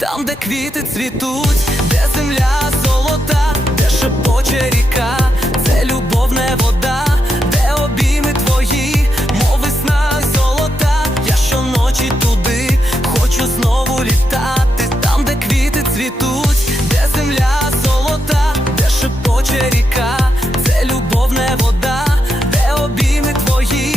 Там, де квіти цвітуть,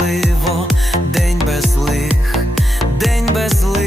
щасливо, день без лих, день без лих.